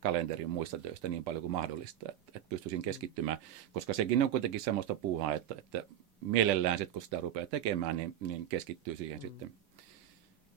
kalenterin muista töistä niin paljon kuin mahdollista, että, että pystyisin keskittymään, koska sekin on kuitenkin semmoista puuhaa, että, että mielellään sitten kun sitä rupeaa tekemään, niin, niin keskittyy siihen mm. sitten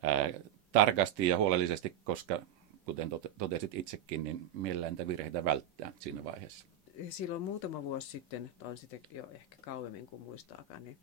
ää, tarkasti ja huolellisesti, koska kuten totesit itsekin, niin mielellään niitä virheitä välttää siinä vaiheessa silloin muutama vuosi sitten, on sitten jo ehkä kauemmin kuin muistaakaan, niin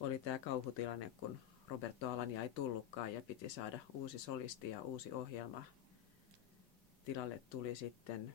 oli tämä kauhutilanne, kun Roberto Alania ei tullutkaan ja piti saada uusi solisti ja uusi ohjelma. Tilalle tuli sitten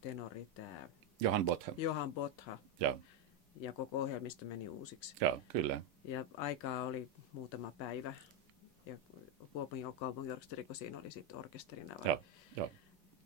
tenori tämä Johan Botha. Johan Botha. Joo. Ja koko ohjelmisto meni uusiksi. Joo, kyllä. Ja aikaa oli muutama päivä. Ja Kuopin kaupunginorkesteri, kun siinä oli sitten orkesterina. Vai? Joo, joo.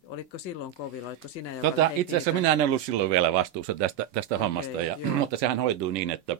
Olitko silloin kovilla? Olitko sinä, joka tota, Itse asiassa minä en ollut silloin vielä vastuussa tästä, tästä okay, hommasta, ja, mutta sehän hoitui niin, että,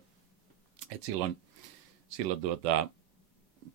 että silloin, silloin tuota,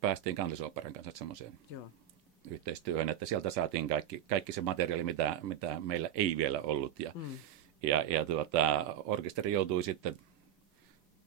päästiin kansallisoperan kanssa semmoiseen yhteistyöhön, että sieltä saatiin kaikki, kaikki se materiaali, mitä, mitä meillä ei vielä ollut. Ja, mm. Ja, ja tuota, orkesteri joutui sitten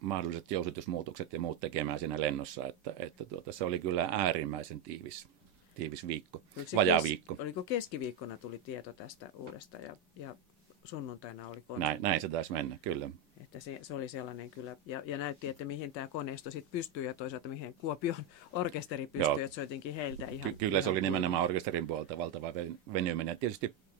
mahdolliset jousitusmuutokset ja muut tekemään siinä lennossa, että, että tuota, se oli kyllä äärimmäisen tiivis, tiivis viikko, vajaa viikko. Oliko keskiviikkona tuli tieto tästä uudesta ja, ja sunnuntaina oli koneisto. Näin, näin se taisi mennä, kyllä. Että se, se oli sellainen kyllä, ja, ja näytti, että mihin tämä koneisto sitten pystyy ja toisaalta mihin Kuopion orkesteri pystyy, Joo. että soitinkin heiltä ihan. Ky- kyllä ihan se oli nimenomaan orkesterin puolta valtava venyminen. Tietysti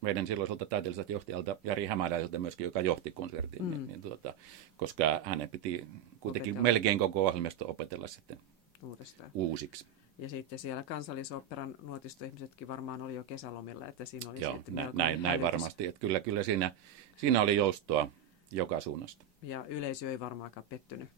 meidän silloiselta taiteelliselta johtajalta Jari Hämäläiseltä myöskin, joka johti konsertin, mm. niin, niin tuota, koska hänen piti kuitenkin Opetella. melkein koko ohjelmisto opetella sitten Uudestaan. uusiksi. Ja sitten siellä kansallisoperan nuotistoihmisetkin varmaan oli jo kesälomilla, että siinä oli Joo, sitten nä, näin, näin varmasti. Että kyllä, kyllä siinä, siinä oli joustoa joka suunnasta. Ja yleisö ei varmaankaan pettynyt.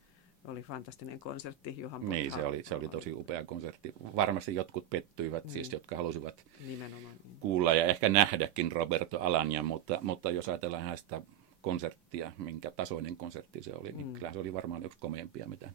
Oli fantastinen konsertti Juhan Niin, se oli, se oli tosi upea konsertti. Varmasti jotkut pettyivät, siis, niin. siis jotka halusivat Nimenomaan, niin. kuulla ja ehkä nähdäkin Roberto Alania, mutta, mutta jos ajatellaan sitä konserttia, minkä tasoinen konsertti se oli, niin mm. kyllä se oli varmaan yksi komeimpia, mitä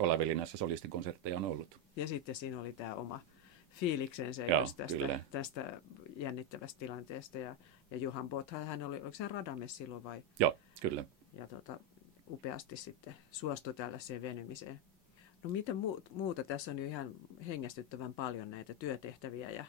Olavelinassa solistikonsertteja on ollut. Ja sitten siinä oli tämä oma fiiliksensä Joo, just tästä, tästä jännittävästä tilanteesta. Ja, ja Juhan Botha, hän oli, oliko se Radames silloin vai? Joo, kyllä. Ja tota, upeasti sitten suostui tällaiseen venymiseen. No mitä muuta? Tässä on jo ihan hengästyttävän paljon näitä työtehtäviä ja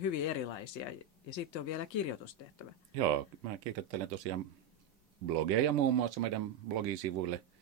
hyvin erilaisia. Ja sitten on vielä kirjoitustehtävä. Joo, mä kirjoittelen tosiaan blogeja muun muassa meidän blogisivuille –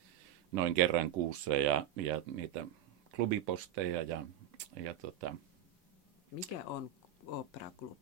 noin kerran kuussa ja, ja niitä klubiposteja. Ja, ja tota... Mikä on Opera Club?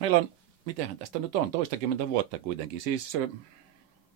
Meillä on, mitähän tästä nyt on, toistakymmentä vuotta kuitenkin. Siis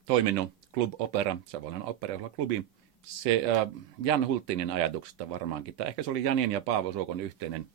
toiminut Club Opera, Savonlinnan opera klubi. Se äh, Jan Hultinin ajatuksesta varmaankin, tai ehkä se oli Janin ja Paavo Suokon yhteinen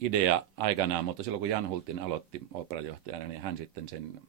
idea aikanaan, mutta silloin kun Jan Hultin aloitti operajohtajana, niin hän sitten sen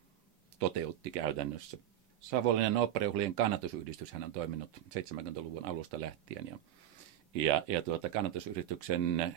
toteutti käytännössä. Savonlinnan kannatusyhdistys hän on toiminut 70-luvun alusta lähtien. Ja, ja, ja tuota, kannatusyhdistyksen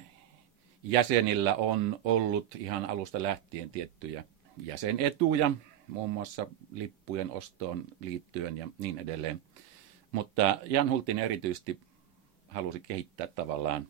jäsenillä on ollut ihan alusta lähtien tiettyjä jäsenetuja, muun muassa lippujen ostoon liittyen ja niin edelleen. Mutta Jan Hultin erityisesti halusi kehittää tavallaan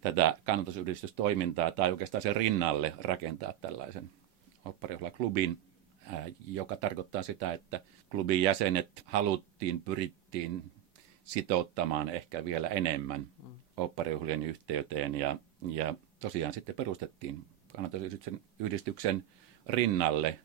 tätä kannatusyhdistystoimintaa tai oikeastaan sen rinnalle rakentaa tällaisen klubin joka tarkoittaa sitä, että klubin jäsenet haluttiin, pyrittiin sitouttamaan ehkä vielä enemmän oopparijuhlien yhteyteen ja, ja tosiaan sitten perustettiin kannatusyhdistyksen yhdistyksen rinnalle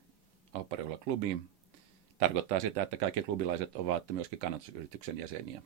klubi. Tarkoittaa sitä, että kaikki klubilaiset ovat myöskin kannatusyhdistyksen jäseniä.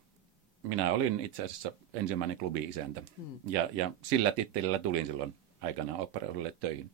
Minä olin itse asiassa ensimmäinen klubi-isäntä hmm. ja, ja sillä tittelillä tulin silloin aikana oopparijuhlille töihin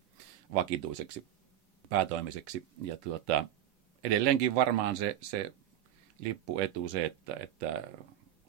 vakituiseksi päätoimiseksi. Ja tuota, edelleenkin varmaan se, se lippuetu se, että, että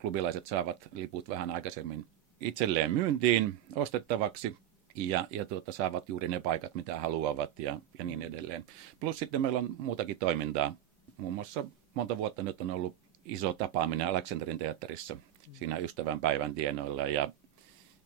klubilaiset saavat liput vähän aikaisemmin itselleen myyntiin ostettavaksi ja, ja tuota, saavat juuri ne paikat, mitä haluavat ja, ja niin edelleen. Plus sitten meillä on muutakin toimintaa. Muun muassa monta vuotta nyt on ollut iso tapaaminen Aleksanterin teatterissa siinä ystävän päivän tienoilla ja,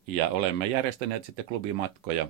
ja olemme järjestäneet sitten klubimatkoja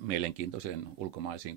mielenkiintoisiin ulkomaisiin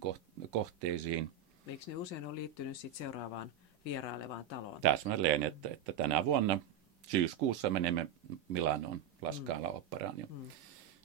kohteisiin. Eikö ne usein ole liittynyt sit seuraavaan vierailevaan taloon? Täsmälleen, että, että tänä vuonna syyskuussa menemme Milanoon Laskaala mm. operaan. Ja, mm.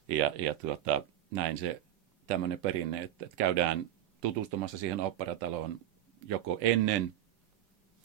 ja, ja tuota, näin se tämmöinen perinne, että, että käydään tutustumassa siihen operataloon joko ennen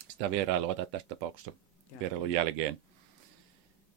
sitä vierailua tai tässä tapauksessa ja. vierailun jälkeen.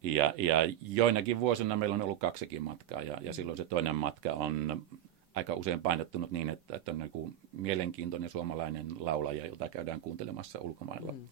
Ja, ja joinakin vuosina meillä on ollut kaksikin matkaa ja, ja silloin se toinen matka on aika usein painottunut niin, että, että on niin mielenkiintoinen suomalainen laulaja, jota käydään kuuntelemassa ulkomailla. Mm.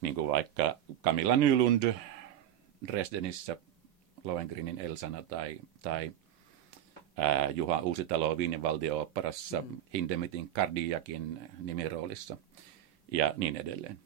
Niin kuin vaikka Camilla Nylund Dresdenissä Lohengrinin Elsana tai, tai ää, Juha Uusitalo Viinin valtio-operassa mm. Hindemitin Kardiakin nimiroolissa ja niin edelleen.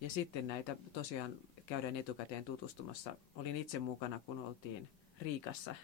Ja sitten näitä tosiaan käydään etukäteen tutustumassa. Olin itse mukana, kun oltiin Riikassa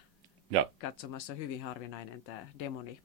ja. katsomassa hyvin harvinainen tämä demoni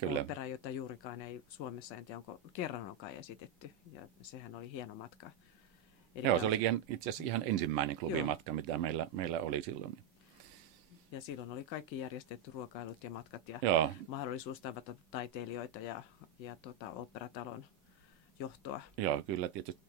Kyllä. opera, jota juurikaan ei Suomessa, en tiedä onko kerran onkaan esitetty. Ja sehän oli hieno matka. Eli Joo, se oli itse asiassa ihan ensimmäinen klubimatka, Joo. mitä meillä, meillä oli silloin. Ja silloin oli kaikki järjestetty ruokailut ja matkat ja Joo. mahdollisuus tavata taiteilijoita ja, ja tota, operatalon johtoa. Joo, kyllä tietysti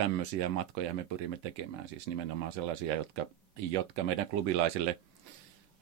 tämmöisiä matkoja me pyrimme tekemään. Siis nimenomaan sellaisia, jotka, jotka meidän klubilaisille –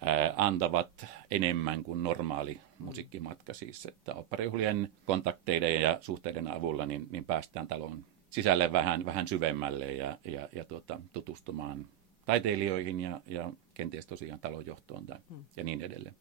ää, antavat enemmän kuin normaali musiikkimatka. Siis, että operajuhlien kontakteiden ja suhteiden avulla niin, niin päästään talon sisälle vähän, vähän syvemmälle ja, ja, ja tuota, tutustumaan taiteilijoihin ja, ja kenties tosiaan talonjohtoon tai, hmm. ja niin edelleen.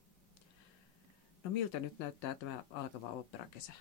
No miltä nyt näyttää tämä alkava oopperakesä?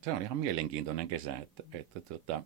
Se on ihan mielenkiintoinen kesä. Että, että tuota,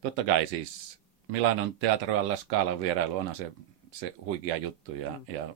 totta kai siis Milanon Teatro alla Scala vierailu on se, se huikea juttu ja, hmm. ja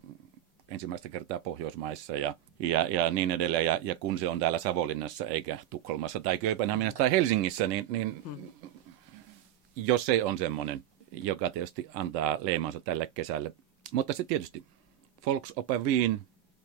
ensimmäistä kertaa Pohjoismaissa ja, ja, ja niin edelleen. Ja, ja kun se on täällä Savonlinnassa eikä Tukholmassa tai Kööpenhaminassa tai Helsingissä, niin, niin hmm. jos se on semmoinen, joka tietysti antaa leimansa tälle kesälle. Mutta se tietysti Volksoper Wien,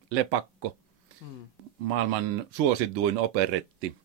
Lepakko, hmm. maailman suosituin operetti,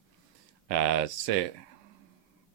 ää, se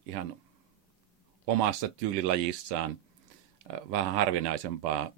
ihan omassa tyylilajissaan vähän harvinaisempaa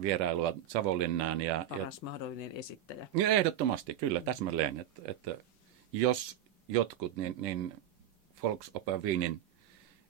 vierailua Savonlinnaan. Ja, Paras ja, mahdollinen esittäjä. Ja ehdottomasti, kyllä, täsmälleen. Että, että jos jotkut, niin, niin Volksoper Wienin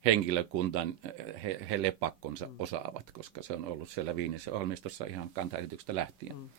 henkilökuntan, he, he lepakkonsa mm. osaavat, koska se on ollut siellä Viinissä ohjelmistossa ihan kantaesityksestä lähtien. Mm.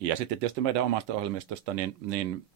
Ja sitten tietysti meidän omasta ohjelmistosta, niin, niin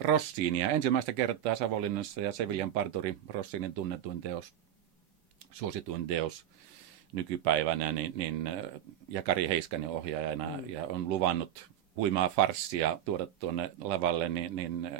Rossiinia. Ensimmäistä kertaa Savonlinnassa ja Seviljan parturi Rossiinin tunnetuin teos, suosituin teos nykypäivänä, niin, niin ja Kari Heiskanen ohjaajana mm. ja on luvannut huimaa farssia tuoda tuonne lavalle, niin, niin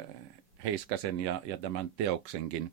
Heiskasen ja, ja tämän teoksenkin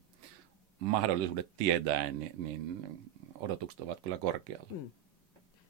mahdollisuudet tietäen, niin, niin odotukset ovat kyllä korkealla. Mm.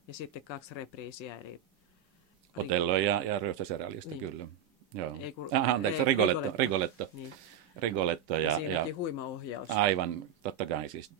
Ja sitten kaksi repriisiä, eli... Otello ja, ja Ryöstöserealista, niin. kyllä. Joo. Ei, kun, ah, anteeksi, ei, Rigoletto. Rigoletto. Rigoletto. Niin. Rigoletto ja, ja, ja huima ohjaus. Aivan, totta kai siis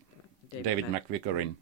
David, David McVickerin,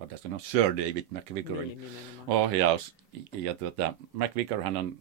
pitäisikö no Sir David McVickerin niin, ohjaus. Ja tuota, McVickerhan on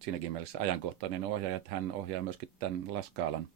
siinäkin mielessä ajankohtainen ohjaaja, että hän ohjaa myöskin tämän Laskaalan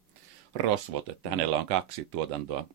rosvot, että hänellä on kaksi tuotantoa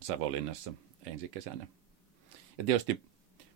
Savonlinnassa ensi kesänä. Ja tietysti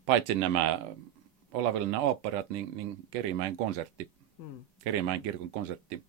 paitsi nämä Olavelina oopperat, niin, niin Kerimäen konsertti, hmm. Kerimäen kirkon konsertti,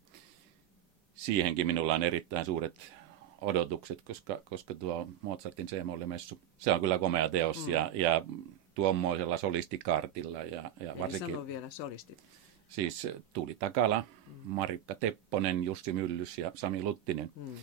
siihenkin minulla on erittäin suuret odotukset, koska, koska tuo Mozartin c messu se on kyllä komea teos hmm. ja, ja tuommoisella solistikartilla. Ja, ja varsinkin, sano vielä solistit. Siis Tuuli Takala, hmm. Marikka Tepponen, Jussi Myllys ja Sami Luttinen. Hmm.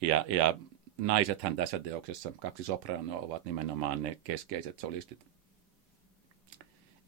Ja, ja naisethan tässä teoksessa, kaksi sopranoa, ovat nimenomaan ne keskeiset solistit.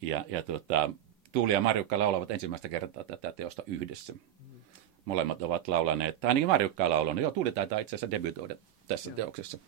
Ja, ja tuota, Tuuli ja Marjukka laulavat ensimmäistä kertaa tätä teosta yhdessä. Mm. Molemmat ovat laulaneet, tai ainakin Marjukka on laulanut. Joo, Tuuli taitaa itse asiassa debytoida tässä Joo. teoksessa.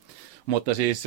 Mutta siis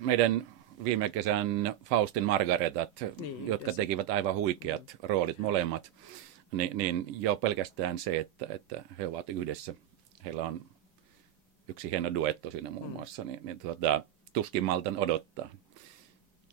meidän viime kesän Faustin Margaretat, niin, jotka yes. tekivät aivan huikeat roolit molemmat, niin, niin jo pelkästään se, että, että he ovat yhdessä, heillä on yksi hieno duetto siinä muun mm. muassa, niin, niin tuota, tuskin maltan odottaa.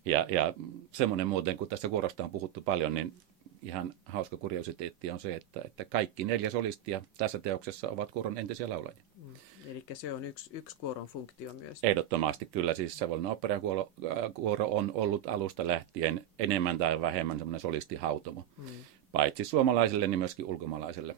Ja, ja semmoinen muuten, kun tässä kuorosta on puhuttu paljon, niin ihan hauska kuriositeetti on se, että, että kaikki neljä solistia tässä teoksessa ovat kuoron entisiä laulajia. Mm. Eli se on yksi, yksi kuoron funktio myös. Ehdottomasti kyllä. Siis Savonlinnan operakuoro kuoro on ollut alusta lähtien enemmän tai vähemmän semmoinen solistihautomo. Mm. Paitsi suomalaisille, niin myöskin ulkomaalaisille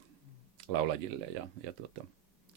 laulajille. Ja, ja tuota,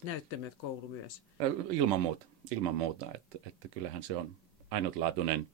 Näyttämöt koulu myös. Ilman muuta, ilman muuta että, että kyllähän se on ainutlaatuinen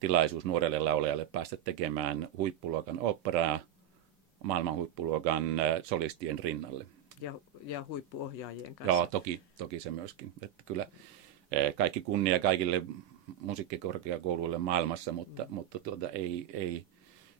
tilaisuus nuorelle laulajalle päästä tekemään huippuluokan operaa maailman huippuluokan äh, solistien rinnalle. Ja, ja huippuohjaajien kanssa. Joo, toki, toki se myöskin. Että kyllä äh, kaikki kunnia kaikille musiikkikorkeakouluille maailmassa, mutta, mm. mutta tuota, ei, ei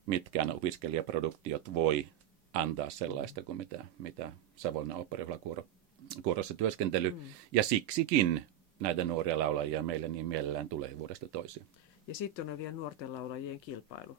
mitkään opiskelijaproduktiot voi antaa sellaista kuin mitä, mitä Savonlinnan operajuhlakuorossa työskentely. Mm. Ja siksikin näitä nuoria laulajia meille niin mielellään tulee vuodesta toiseen. Ja sitten on vielä nuorten laulajien kilpailu.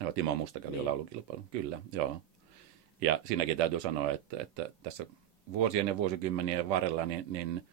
Joo, Timo Mustakalli niin. laulukilpailu, kyllä, joo. Ja siinäkin täytyy sanoa, että, että tässä vuosien ja vuosikymmenien varrella niin, niin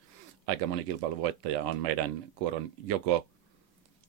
aika moni kilpailuvoittaja on meidän kuoron joko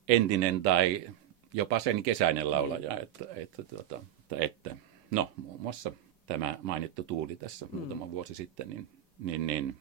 entinen tai jopa sen kesäinen laulaja. Niin. Että, että, tuota, että, että, no, muun muassa tämä mainittu Tuuli tässä mm. muutama vuosi sitten, niin, niin, niin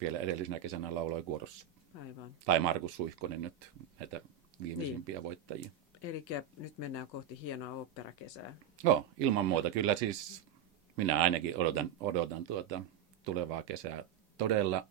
vielä edellisenä kesänä lauloi kuorossa. Aivan. Tai Markus Suihkonen nyt näitä viimeisimpiä niin. voittajia. Eli nyt mennään kohti hienoa oopperakesää. Joo, ilman muuta. Kyllä siis minä ainakin odotan, odotan tuota tulevaa kesää todella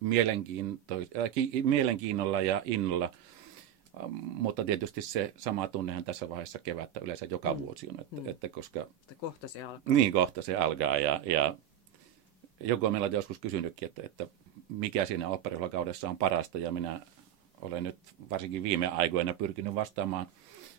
mielenkiinto, äh, ki, mielenkiinnolla ja innolla. Mutta tietysti se sama tunnehan tässä vaiheessa kevättä yleensä joka mm. vuosi on, että, mm. että koska... Että kohta se alkaa. Niin, kohta se alkaa ja, ja joku on meillä joskus kysynytkin, että, että mikä siinä oopperakaudessa on parasta ja minä olen nyt varsinkin viime aikoina pyrkinyt vastaamaan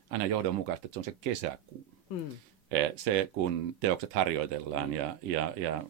aina johdonmukaisesti, että se on se kesäkuu. Mm. E, se, kun teokset harjoitellaan ja, ja, ja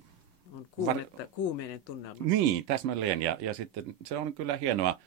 on kuumetta, var... kuumeinen tunnelma. Niin, täsmälleen. Ja, ja sitten se on kyllä hienoa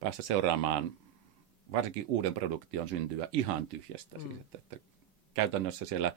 päästä seuraamaan varsinkin uuden produktion syntyä ihan tyhjästä. Mm. Siis, että, että käytännössä siellä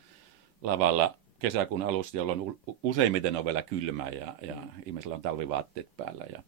lavalla kesäkuun alussa, jolloin useimmiten on vielä kylmä ja, ja ihmisillä on talvivaatteet päällä. Ja,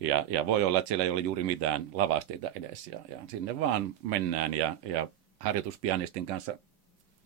ja, ja voi olla, että siellä ei ole juuri mitään lavasteita edes. Ja, ja sinne vaan mennään ja, ja harjoituspianistin kanssa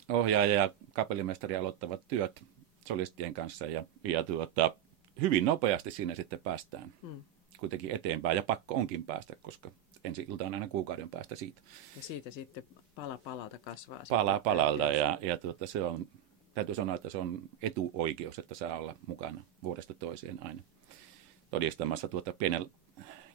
ohjaaja ja kapellimestari aloittavat työt solistien kanssa ja, ja tuota, hyvin nopeasti siinä sitten päästään hmm. kuitenkin eteenpäin ja pakko onkin päästä, koska ensi ilta on aina kuukauden päästä siitä. Ja siitä sitten pala palalta kasvaa. Pala palalta ja, ja tuota, se on, täytyy sanoa, että se on etuoikeus, että saa olla mukana vuodesta toiseen aina todistamassa tuota pienellä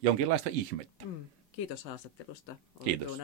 jonkinlaista ihmettä. Mm. Kiitos haastattelusta. Kiitos.